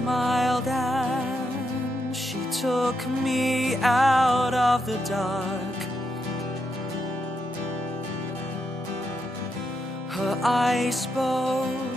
smiled and she took me out of the dark. Her eyes spoke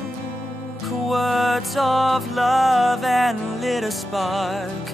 words of love and lit a spark.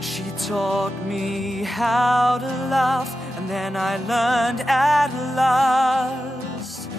She taught me how to love, and then I learned at last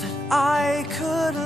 that I could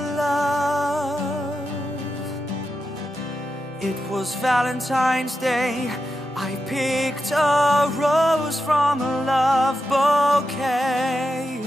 It was Valentine's Day. I picked a rose from a love bouquet.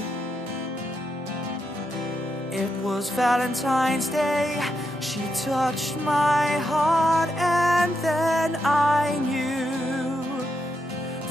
It was Valentine's Day. She touched my heart, and then I knew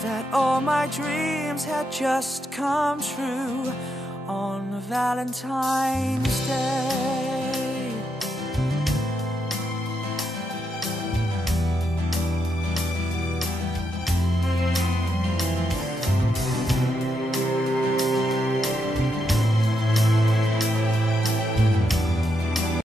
that all my dreams had just come true on Valentine's Day.